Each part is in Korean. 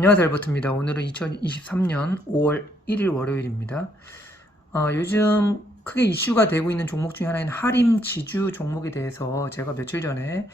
안녕하세요 알버트입니다. 오늘은 2023년 5월 1일 월요일입니다. 어, 요즘 크게 이슈가 되고 있는 종목 중에 하나인 하림 지주 종목에 대해서 제가 며칠 전에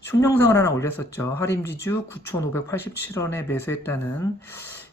숏영상을 하나 올렸었죠. 하림 지주 9,587원에 매수했다는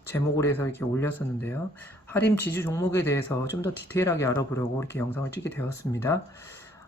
제목으로 해서 이렇게 올렸었는데요. 하림 지주 종목에 대해서 좀 더 디테일하게 알아보려고 이렇게 영상을 찍게 되었습니다.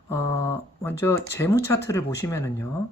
어, 먼저 재무 차트를 보시면은요.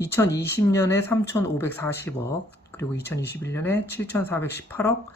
2020년에 3,540억, 그리고 2021년에 7,418억,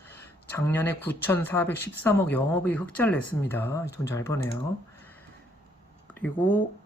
작년에 9,413억 영업이 흑자를 냈습니다. 돈 잘 버네요. 그리고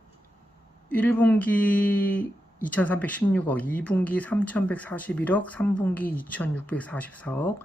1분기 2,316억, 2분기 3,141억, 3분기 2,644억,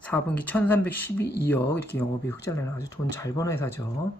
4분기 1,312억 이렇게 영업이 흑자를 내는 아주 돈 잘 버는 회사죠.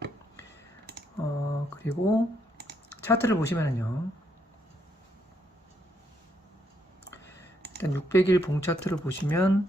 어, 그리고 차트를 보시면은요. 일단 600일 봉 차트를 보시면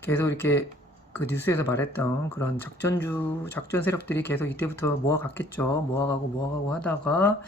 계속 이렇게 그 뉴스에서 말했던 그런 작전주 작전 세력들이 계속 이때부터 모아갔겠죠. 모아가고 모아가고 하다가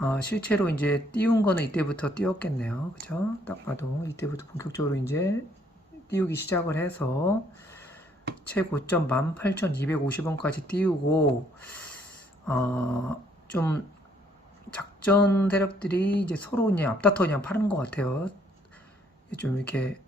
어, 실제로 이제 띄운 거는 이때부터 띄웠겠네요. 그죠? 딱 봐도 이때부터 본격적으로 이제 띄우기 시작을 해서 최고점 18,250원까지 띄우고 어, 좀 작전 세력들이 이제 서로 그냥 앞다퉈 그냥 파는 것 같아요. 좀 이렇게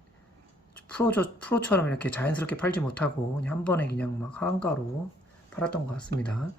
프로저, 프로처럼 이렇게 자연스럽게 팔지 못하고 그냥 한 번에 그냥 막 하한가로 팔았던 것 같습니다.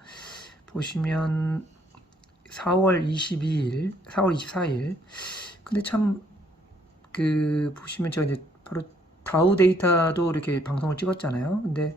보시면 4월 22일, 4월 24일. 근데 참, 그, 보시면 제가 이제 바로 다우 데이터도 이렇게 방송을 찍었잖아요. 근데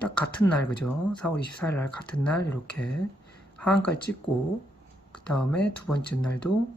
딱 같은 날, 그죠? 4월 24일 날 같은 날 이렇게 하한가 찍고, 그 다음에 두 번째 날도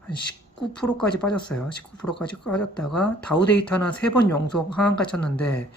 한 19%까지 빠졌어요. 19%까지 빠졌다가 다우 데이터는 세 번 연속 하한가 쳤는데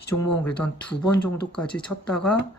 이 종목은 그래도 한 두 번 정도까지 쳤다가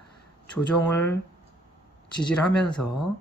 조정을 지지를 하면서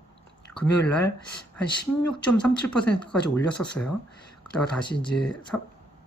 금요일 날 한 16.37%까지 올렸었어요. 그러다가 다시 이제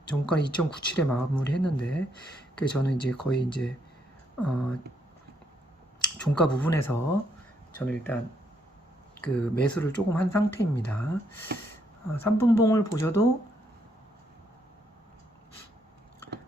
정가 2.97에 마무리했는데 그 저는 이제 거의 이제 어 종가 부분에서 저는 일단 그 매수를 조금 한 상태입니다. 어, 3분봉을 보셔도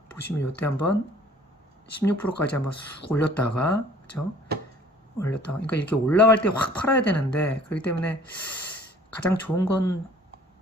보시면 이때 한번 16%까지 한번 쑥 올렸다가 그죠? 올렸다가 그러니까 이렇게 올라갈 때 확 팔아야 되는데 그렇기 때문에 가장 좋은 건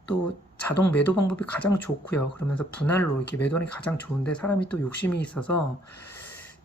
또 자동 매도 방법이 가장 좋고요. 그러면서 분할로 이렇게 매도하는 게 가장 좋은데 사람이 또 욕심이 있어서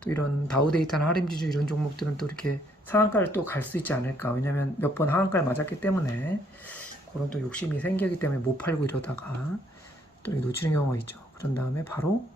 또 이런 다우 데이터나 하림지주 이런 종목들은 또 이렇게 상한가를 또 갈 수 있지 않을까. 왜냐면 몇 번 하한가를 맞았기 때문에 그런 또 욕심이 생기기 때문에 못 팔고 이러다가 또 놓치는 경우가 있죠. 그런 다음에 바로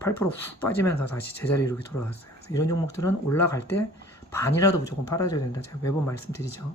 8%훅 빠지면서 다시 제자리로 이렇게 돌아왔어요. 이런 종목들은 올라갈 때 반이라도 무조건 팔아줘야 된다. 제가 매번 말씀드리죠.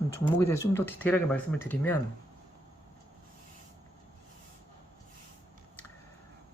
음, 종목에 대해서 좀 더 디테일하게 말씀을 드리면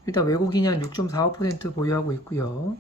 일단 외국인이 한 6.45% 보유하고 있고요.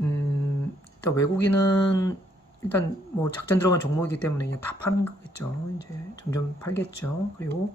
음, 일단 외국인은 일단 뭐 작전 들어간 종목이기 때문에 그냥 다 파는 거겠죠. 이제 점점 팔겠죠. 그리고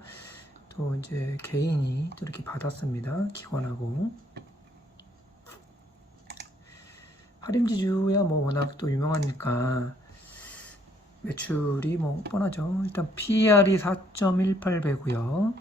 또 이제 개인이 또 이렇게 받았습니다. 기관하고 하림지주야 뭐 워낙 또 유명하니까 매출이 뭐 뻔하죠. 일단 PER이 4.18배고요.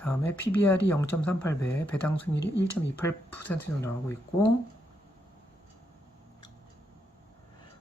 다음에 PBR이 0.38배, 배당 수익률이 1.28% 정도 나오고 있고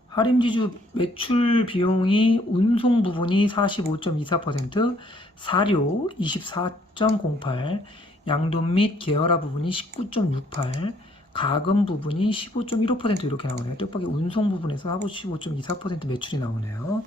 하림지주 매출 비용이 운송 부분이 45.24%, 사료 24.08, 양돈 및 계열화 부분이 19.68, 가금 부분이 15.15% 이렇게 나오네요. 뜻밖의 운송 부분에서 15.24% 매출이 나오네요.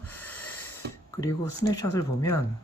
그리고 스냅샷을 보면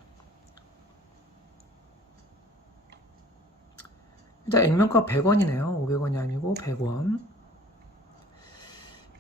일단 액면가 100원이네요. 500원이 아니고 100원.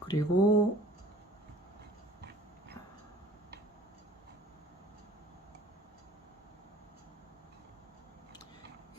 그리고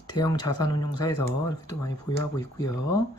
대형 자산운용사에서 이렇게 또 많이 보유하고 있고요.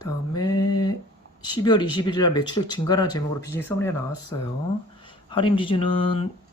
다음에 12월 21일 날 매출액 증가라는 제목으로 비즈니스 서머리가 나왔어요. 하림지주는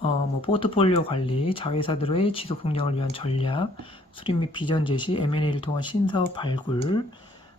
어, 뭐 포트폴리오 관리, 자회사들의 지속 성장을 위한 전략, 수립 및 비전 제시, M&A를 통한 신사업 발굴,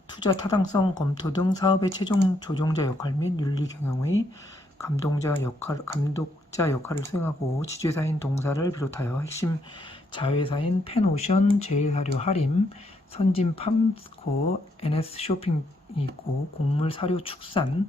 투자 타당성 검토 등 사업의 최종 조종자 역할 및 윤리 경영의 감동자 역할, 감독자 역할을 수행하고 지주회사인 동사를 비롯하여 핵심 자회사인 펜오션, 제일사료 하림, 선진 팜스코, NS 쇼핑이 있고 곡물 사료 축산,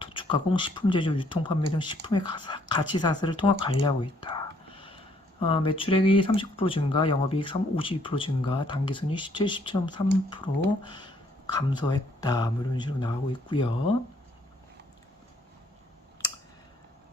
도축 가공, 식품 제조, 유통 판매 등 식품의 가- 가치 사슬을 통합 관리하고 있다. 어, 매출액이 39% 증가, 영업이익 52% 증가, 당기순이 17, 10.3% 감소했다. 뭐 이런 식으로 나오고 있고요.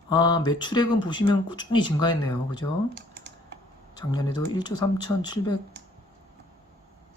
아, 매출액은 보시면 꾸준히 증가했네요. 그죠? 작년에도 1조 3,700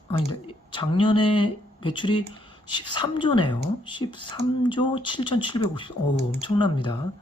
아니 작년에 매출이 13조네요. 13조 7,750. 어우, 엄청납니다.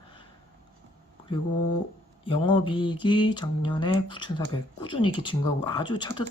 그리고 영업이익이 작년에 9,400 꾸준히 이렇게 증가하고 아주 차트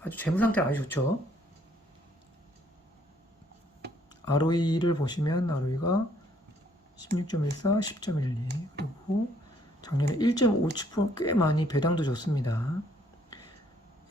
아주 재무 상태가 아주 좋죠. ROE를 보시면 ROE가 16.14, 10.12 그리고 작년에 1.57%꽤 많이 배당도 줬습니다.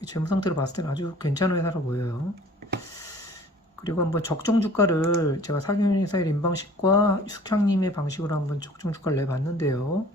재무 상태로 봤을 때는 아주 괜찮은 회사로 보여요. 그리고 한번 적정 주가를 제가 사기회사의 임방식과 숙향님의 방식으로 한번 적정 주가를 내봤는데요.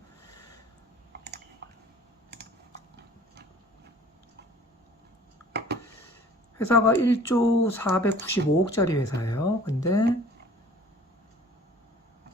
회사가 1조 495억짜리 회사예요. 근데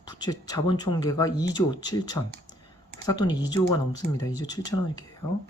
부채 자본 총계가 2조 7천. 회사 돈이 2조가 넘습니다. 2조 7천원이에요.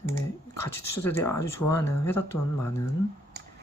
그다음에 가치 투자자들이 아주 좋아하는 회사 돈 많은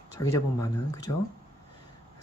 자기 자본 많은 그죠?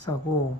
회사고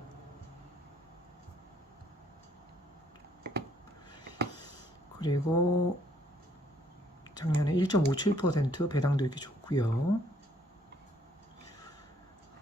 그리고 작년에 1.57% 배당도 이렇게 좋고요.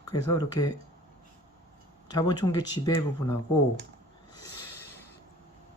그래서 이렇게 자본 총계 지배 부분하고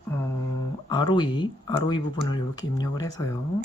어, ROE, ROE 부분을 이렇게 입력을 해서요.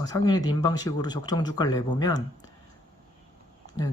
어, 상윤의 님 방식으로 적정 주가를 내보면 네,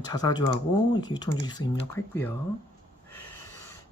자사주하고 이렇게 유통 주식수 입력했고요.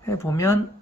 해 보면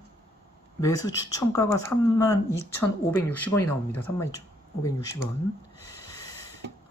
매수 추천가가 32,560원이 나옵니다. 32,560원.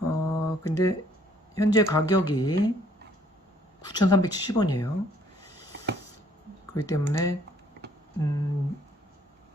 어, 근데 현재 가격이 9,370원이에요. 그렇기 때문에 음,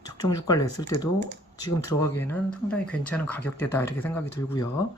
적정 주가를 냈을 때도 지금 들어가기에는 상당히 괜찮은 가격대다 이렇게 생각이 들고요.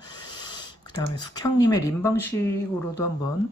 그 다음에 숙향님의 림 방식으로도 한번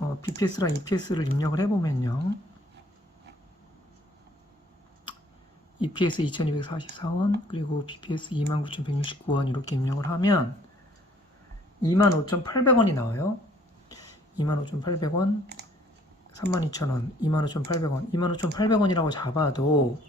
어, BPS랑 EPS를 입력을 해보면요. EPS 2244원 그리고 BPS 29,169원 이렇게 입력을 하면 25,800원이 나와요. 25,800원 32,000원 25,800원 25,800원이라고 잡아도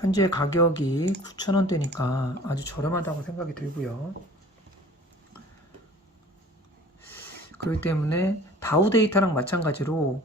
현재 가격이 9,000원대니까 아주 저렴하다고 생각이 들고요. 그렇기 때문에 다우 데이터랑 마찬가지로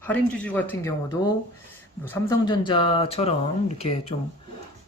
할인 주주 같은 경우도 뭐 삼성전자처럼 이렇게 좀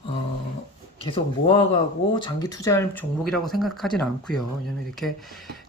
어, 계속 모아가고 장기 투자할 종목이라고 생각하진 않고요. 왜냐면 이렇게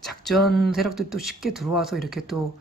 작전 세력들이 또 쉽게 들어와서 이렇게 또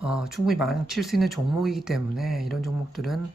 어, 충분히 망칠 수 있는 종목이기 때문에 이런 종목들은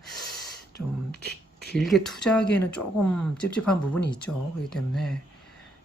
좀 기- 길게 투자하기에는 조금 찝찝한 부분이 있죠. 그렇기 때문에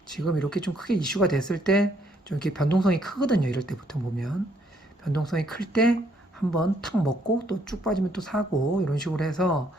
지금 이렇게 좀 크게 이슈가 됐을 때 좀 이렇게 변동성이 크거든요. 이럴 때 보통 보면 변동성이 클 때 한번 탁 먹고 또 쭉 빠지면 또 사고 이런 식으로 해서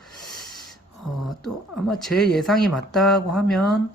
어, 또 아마 제 예상이 맞다고 하면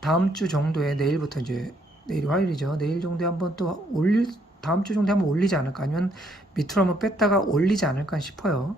다음 주 정도에 내일부터 이제 내일이 화요일이죠. 내일 정도에 한번 또 올릴 다음 주 정도에 한번 올리지 않을까 아니면 밑으로 한번 뺐다가 올리지 않을까 싶어요.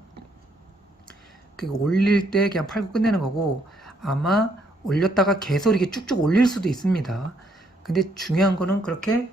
그 올릴 때 그냥 팔고 끝내는 거고 아마 올렸다가 계속 이렇게 쭉쭉 올릴 수도 있습니다. 근데 중요한 거는 그렇게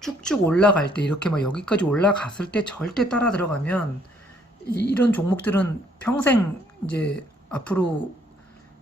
쭉쭉 올라갈 때 이렇게 막 여기까지 올라갔을 때 절대 따라 들어가면 이, 런 종목들은 평생 이제 앞으로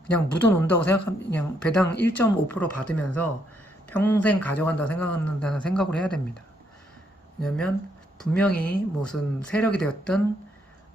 그냥 묻어 놓는다고 생각하면 그냥 배당 1.5% 받으면서 평생 가져간다고 생각한다는 생각을 해야 됩니다. 왜냐면 분명히 무슨 세력이 되었든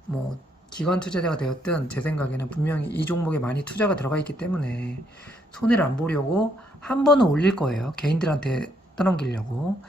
뭐 기관 투자자가 되었든 제 생각에는 분명히 이 종목에 많이 투자가 들어가 있기 때문에 손해를 안 보려고 한 번은 올릴 거예요. 개인들한테 떠넘기려고.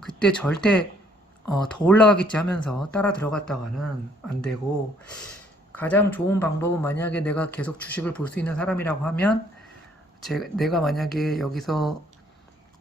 그때 절대 어, 더 올라가겠지 하면서 따라 들어갔다가는 안 되고 가장 좋은 방법은 만약에 내가 계속 주식을 볼 수 있는 사람이라고 하면 제, 내가 만약에 여기서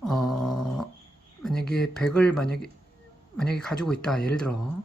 어, 만약에 100을 만약에 만약에 가지고 있다 예를 들어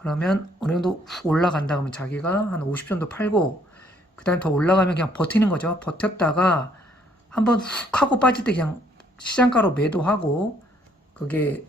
그러면 어느 정도 훅 올라간다 그러면 자기가 한 50 정도 팔고 그 다음에 더 올라가면 그냥 버티는 거죠. 버텼다가 한번 훅 하고 빠질 때 그냥 시장가로 매도하고 그게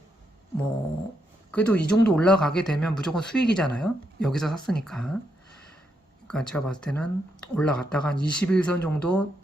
뭐 그래도 이 정도 올라가게 되면 무조건 수익이잖아요. 여기서 샀으니까. 그러니까 제가 봤을 때는 올라갔다가 한 21선 정도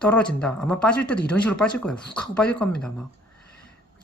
떨어진다. 아마 빠질 때도 이런 식으로 빠질 거예요. 훅 하고 빠질 겁니다 막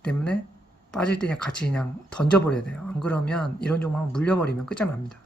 때문에 빠질 때 그냥 같이 그냥 던져버려야 돼요. 안 그러면 이런 종목 한번 물려버리면 끝장납니다.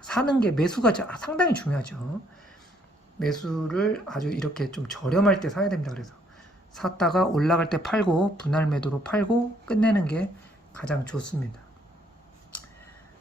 사는 게 매수가 자- 상당히 중요하죠. 매수를 아주 이렇게 좀 저렴할 때 사야 됩니다. 그래서 샀다가 올라갈 때 팔고 분할 매도로 팔고 끝내는 게 가장 좋습니다.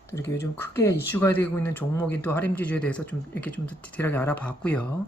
또 이렇게 요즘 크게 이슈가 되고 있는 종목인 또 하림지주에 대해서 좀 이렇게 좀 더 디테일하게 알아봤고요.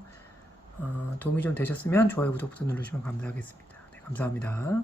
어, 도움이 좀 되셨으면 좋아요, 구독 버튼 누르시면 감사하겠습니다. 네, 감사합니다.